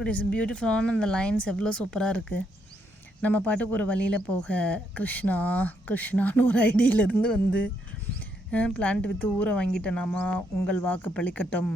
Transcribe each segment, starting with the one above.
குட்டீஸ் பியூட்டிஃபுல்லான அந்த லைன்ஸ் எவ்வளோ சூப்பராக இருக்குது நம்ம பாட்டுக்கு ஒரு வழியில் போக கிருஷ்ணா கிருஷ்ணான்னு ஒரு ஐடியிலேருந்து வந்து பிளான்ட் விற்று ஊரை வாங்கிட்டேனாமா உங்கள் வாக்கு பழிக்கட்டும்.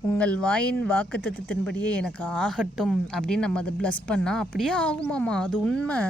உங்கள் வாயின் வாக்கு தத்துவத்தின்படியே எனக்கு ஆகட்டும் அப்படின்னு நம்ம அதை ப்ளஸ் பண்ணால் அப்படியே ஆகுமாம்மா அது உண்மை.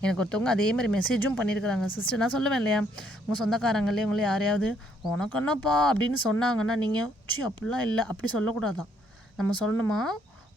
எனக்கு ஒருத்தவங்க அதே மாதிரி மெசேஜும் பண்ணியிருக்கிறாங்க. சிஸ்டர் நான் சொல்லுவேன் இல்லையா உங்கள் சொந்தக்காரங்களே உங்களை யாரையாவது உனக்கு என்னப்பா? அப்படின்னு சொன்னாங்கன்னா நீங்கள் சி அப்படிலாம் இல்லை. அப்படி சொல்லக்கூடாதான். நம்ம சொல்லணுமா?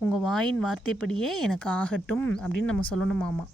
உங்கள் வாயின் வார்த்தைப்படியே எனக்கு ஆகட்டும் அப்படின்னு நம்ம சொல்லணுமாமா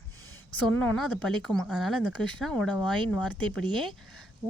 சொன்னோன்னா அது பழிக்குமா? அதனால் இந்த கிருஷ்ணாவோட வாயின் வார்த்தைப்படியே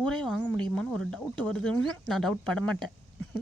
ஊரே வாங்க முடியுமான்னு ஒரு டவுட் வருது. நான் டவுட் பட மாட்டேன்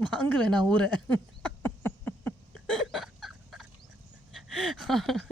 வாங்குவேன் நான் ஊரை.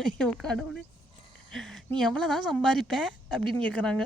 ஐயோ கடவுளே. நீ எவ்வளோதான் சம்பாதிப்ப அப்படின்னு கேட்குறாங்க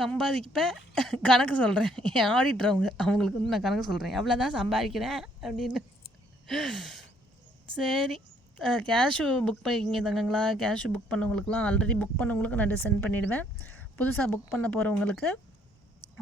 சம்பாதிப்ப கணக்கு சொல்கிறேன் என் ஆடிட்டர் அவங்க. அவங்களுக்கு வந்து நான் கணக்கு சொல்கிறேன் எவ்வளோதான் சம்பாதிக்கிறேன் அப்படின்னு. சரி. கேஷு புக் பண்ணிக்கிங்க தங்கங்களா? கேஷு புக் பண்ணவங்களுக்குலாம் ஆல்ரெடி புக் பண்ணவங்களுக்கு நான் சென்ட் பண்ணிவிடுவேன் புதுசாக புக் பண்ண போகிறவங்களுக்கு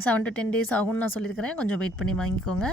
செவன் டு டென் டேஸ் ஆகும்னு நான் சொல்லியிருக்கிறேன். கொஞ்சம் வெயிட் பண்ணி வாங்கிக்கோங்க.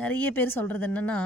நிறைய பேர் சொல்கிறது என்னென்னா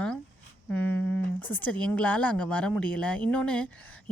சிஸ்டர் எங்களால் அங்கே வர முடியல. இன்னொன்று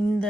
இந்த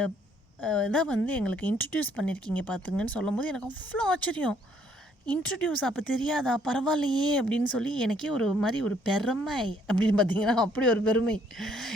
இதை வந்து எங்களுக்கு இன்ட்ரடியூஸ் பண்ணியிருக்கீங்க பார்த்துங்கன்னு சொல்லும்போது எனக்கு அவ்வளோ ஆச்சரியம். இன்ட்ரடியூஸ் அப்போ தெரியாதா? பரவாயில்லையே அப்படின்னு சொல்லி எனக்கே ஒரு மாதிரி ஒரு பெருமை. அப்படின்னு பார்த்தீங்கன்னா அப்படி ஒரு பெருமை.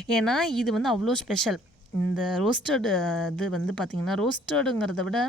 ஏன்னா இது வந்து அவ்வளோ ஸ்பெஷல் இந்த ரோஸ்டடு இது வந்து பார்த்திங்கன்னா ரோஸ்டடுங்கிறத விட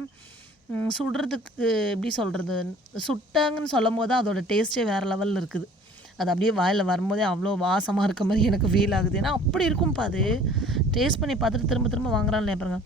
சுடுறதுக்கு எப்படி சொல்கிறது சுட்டாங்கன்னு சொல்லும் போது அதோட டேஸ்ட்டே வேறு லெவலில் இருக்குது. அது அப்படியே வாயில் வரும்போதே அவ்வளோ வாசமாக இருக்க மாதிரி எனக்கு ஃபீல் ஆகுது. ஏன்னா அப்படி இருக்கும்ப்பா அது. டேஸ்ட் பண்ணி பார்த்துட்டு திரும்ப திரும்ப வாங்குறான்னு பாருங்கள்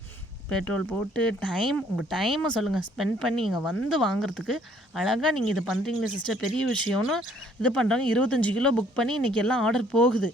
பெட்ரோல் போட்டு டைம் உங்கள் டைமை சொல்லுங்கள் ஸ்பெண்ட் பண்ணி இங்கே வந்து வாங்குறதுக்கு அழகாக நீங்கள் இது பண்ணுறீங்களே சிஸ்டர் பெரிய விஷயம்னு இது பண்ணுறாங்க இருபத்தஞ்சி கிலோ புக் பண்ணி இன்றைக்கி எல்லாம் ஆர்டர் போகுது.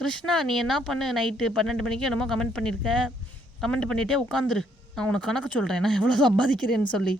கிருஷ்ணா நீ என்ன பண்ணு? நைட்டு பன்னெண்டு மணிக்கு என்னமோ கமெண்ட் பண்ணியிருக்க கமெண்ட் பண்ணிகிட்டே உட்காந்துரு. நான் உனக்கு கணக்கு சொல்கிறேன் நான் எவ்வளோ சம்பாதிக்கிறேன்னு சொல்லி.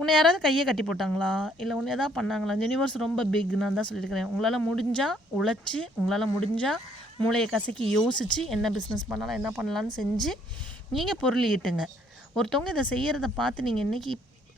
உன்னை யாராவது கையை கட்டி போட்டாங்களா? இல்லை உன்னை எதாவது பண்ணாங்களா? யூனிவர்ஸ் ரொம்ப பிக் நான் தான் சொல்லியிருக்கிறேன். உங்களால் முடிஞ்சால் உழைச்சி உங்களால் முடிஞ்சால் மூளையை கசக்கி யோசித்து என்ன பிஸ்னஸ் பண்ணலாம் என்ன பண்ணலான்னு செஞ்சு நீங்கள் பொருள் ஈட்டுங்க. ஒருத்தவங்க இதை செய்கிறத பார்த்து நீங்கள் என்றைக்கு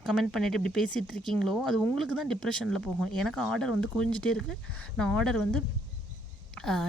கமெண்ட் பண்ணிவிட்டு இப்படி பேசிகிட்டு இருக்கீங்களோ அது உங்களுக்கு தான் டிப்ரெஷனில் போகும். எனக்கு ஆர்டர் வந்து குவிஞ்சிட்டே இருக்குது நான் ஆர்டர் வந்து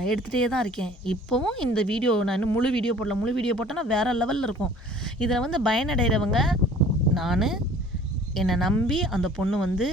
எடுத்துகிட்டே தான் இருக்கேன். இப்போவும் இந்த வீடியோ நான் இன்னும் முழு வீடியோ போடல. முழு வீடியோ போட்டேன்னா வேறு லெவலில் இருக்கும். இதில் வந்து பயனடைகிறவங்க நான் என்னை நம்பி அந்த பொண்ணு வந்து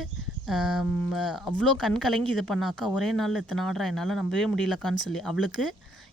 அவ்வளோ கண் கலங்கி இது பண்ணாக்கா ஒரே நாளில் இத்தனை ஆர்டரா என்னால் நம்பவே முடியலக்கான்னு சொல்லி அவளுக்கு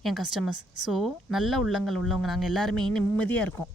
என் கஸ்டமர்ஸ் ஸோ நல்ல உள்ளங்கள் உள்ளவங்க. நாங்கள் எல்லாருமே நிம்மதியாக இருக்கோம்.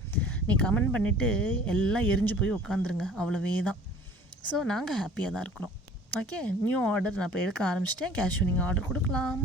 நீ கமெண்ட் பண்ணிவிட்டு எல்லாம் எரிஞ்சு போய் உட்காந்துருங்க அவ்வளோவே தான் ஸோ நாங்கள் ஹாப்பியாக தான் இருக்கிறோம். ஓகே நியூ ஆர்டர் நான் இப்போ எடுக்க ஆரம்பிச்சிட்டேன். கேஷ் நீங்கள் ஆர்டர் கொடுக்கலாம்.